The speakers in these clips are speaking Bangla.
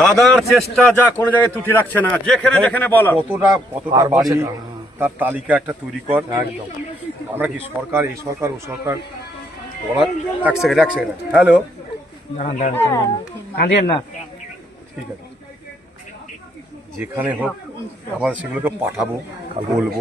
দাদার চেষ্টা যা কোনো জায়গায় ত্রুটি রাখছে না। যেখানে যেখানে বলা। কতটা কতটা বাড়ি তার তালিকা একটা তৈরি কর। একদম। আমরা কি সরকার এই সরকার ও সরকার? বলার এক সেকেন্ড এক সেকেন্ড হ্যালো না। ঠিক আছে। যেখানে হোক আমাদের সেগুলোকে পাঠাবো বলব।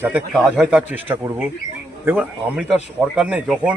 যাতে কাজ হয় তার চেষ্টা করব। দেখুন আমি তার সরকার নেই। যখন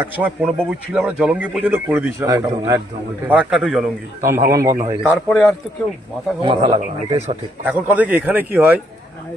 এক সময় প্রণববাবু ছিল আমরা জলঙ্গি পর্যন্ত করে দিয়েছিলাম একদম একদম। ফারাক্কাটু জলঙ্গি। তখন ভগবান বন্ধ হয়ে গেছে। তারপরে আর তো কেউ মাথা মাথা। এটাই সঠিক। এখন কথা কি এখানে কি হয়?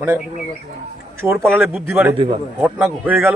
মানে চোর পালালে বুদ্ধি বাড়ে বুদ্ধি বাড়ে। ঘটনা হয়ে গেল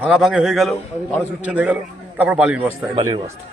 ভাঙা ভাঙে হয়ে গেল মানুষ উচ্ছেদ হয়ে গেল তারপর বালির বস্তায় বালির বস্তা।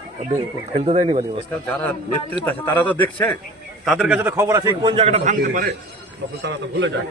ফেলতে দেয়নি বালির বস্তা? যারা নেতৃত্ব আছে তারা তো দেখছে তাদের কাছে তো খবর আছে কোন জায়গাটা ভাঙতে পারে? তখন তারা তো ভুলে যায়।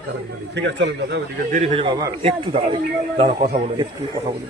ঠিক আছে চলো দাদা ওইদিকে দেরি হয়ে যাবে আবার। একটু দাঁড়াবে দাঁড়া কথা বলে একটু কথা বলবে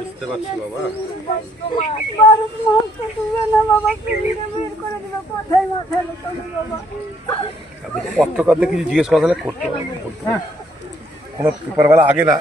বুঝতে পারছি বাবা। পত্রকারদের কিছু জিজ্ঞেস করা তাহলে করতে হবে। কোনো পেপারবেলা আগে না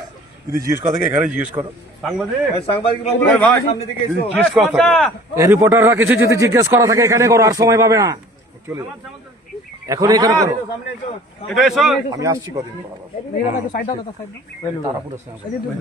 যদি জিজ্ঞেস করা থাকে এখানে জিজ্ঞেস করো। ওই ভাই, যদি জিজ্ঞেস করা থাকে। এই রিপোর্টাররা কিছু যদি জিজ্ঞেস করা থাকে এখানে করো আর সময় পাবে না। চলে। এখন এখানে করো। এটা এসো। আমি আসছি কদিন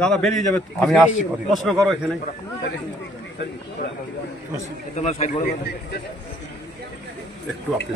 দাদা বেরিয়ে যাবে। আমি আসছি কদিন প্রশ্ন করো এখানে। একটু আপনি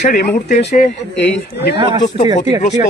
স্যার এই মুহূর্তে এসে এই বিপর্যস্ত ক্ষতিগ্রস্ত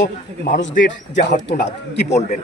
মানুষদের যে হার্তনাদ কি বলবেন?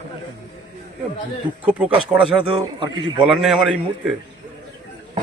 দুঃখ প্রকাশ করা ছাড়া তো আর কিছু বলার নেই আমার এই মুহূর্তে।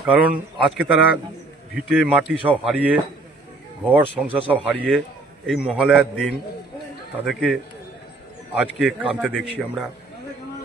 কারণ আজকে তারা ভিটে, মাটি সব হারিয়ে, ঘর, সংসার সব হারিয়ে এই মহালয়ার দিন তাদেরকে আজকে কানতে দেখছি আমরা।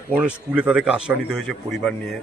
কোনো স্কুলে তাদেরকে আশ্রয় নিতে হয়েছে পরিবার নিয়ে।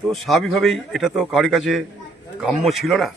তো স্বাভাবিকভাবেই এটা তো কারোর কাছে কাম্য ছিল না।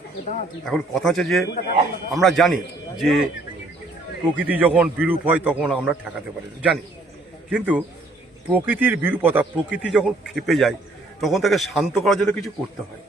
এখন কথা আছে যে আমরা জানি যে প্রকৃতি যখন বিরূপ হয় তখন আমরা ঠেকাতে পারি, জানি। কিন্তু প্রকৃতির বিরূপতা, প্রকৃতি যখন খেপে যায় তখন তাকে শান্ত করার জন্য কিছু করতে হয়।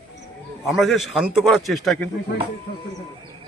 আমরা যে শান্ত করার চেষ্টা কিন্তু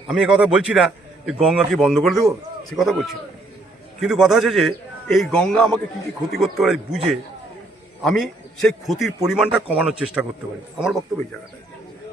আমি কথা বলছি না যে গঙ্গা কি বন্ধ করে দেবো? সে কথা বলছি না। কিন্তু কথা আছে যে, এই গঙ্গা আমাকে কী কী ক্ষতি করতে পারে বুঝে আমি সেই ক্ষতির পরিমাণটা কমানোর চেষ্টা করতে পারি। আমার বক্তব্য এই জায়গাটায়।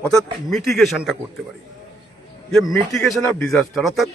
অর্থাৎ মিটিগেশনটা করতে পারি। যে মিটিগেশন অফ ডিজাস্টার অর্থাৎ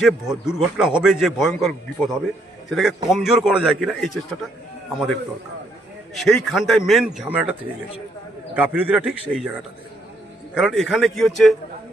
যে দুর্ঘটনা হবে, যে ভয়ঙ্কর বিপদ হবে, সেটাকে কমজোর করা যায় কিনা, এই চেষ্টাটা আমাদের দরকার। সেই খানটায় মেন ঝামেলাটা থেকে গেছে। গাফিলতিটা ঠিক সেই জায়গাটাতে। কারণ এখানে কি হচ্ছে,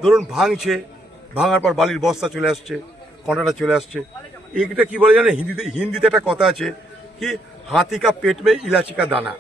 ধরুন ভাঙছে, ভাঙার পর বালির বস্তা চলে আসছে কন্টাটা চলে আসছে। এইটা কি বলে জানে হিন্দিতে হিন্দিতে একটা কথা আছে কি হাতি কা পেট মে ইলাচি দানা।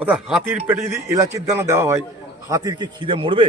অর্থাৎ হাতির পেটে যদি এলাচির দানা দেওয়া হয়, হাতির কি খিদে মরবে?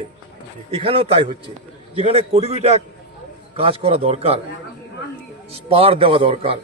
এখানেও তাই হচ্ছে। যেখানে কোটি কোটি কাজ করা দরকার স্পার দেওয়া দরকার,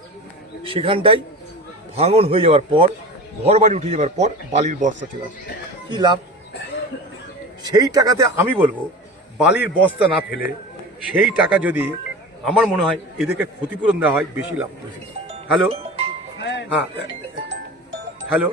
সেখানটাই ভাঙন হয়ে যাওয়ার পর ঘর বাড়ি উঠে যাওয়ার পর বালির বস্তা চলে আসে। কী লাভ? সেই টাকাতে আমি বলব, বালির বস্তা না ফেলে সেই টাকা যদি আমার মনে হয় এদেরকে ক্ষতিপূরণ দেওয়া হয়, বেশি লাভ হ্যালো হ্যাঁ হ্যালো?